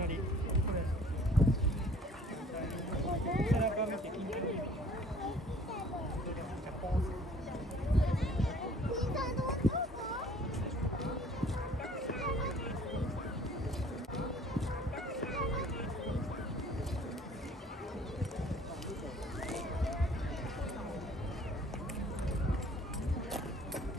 allez.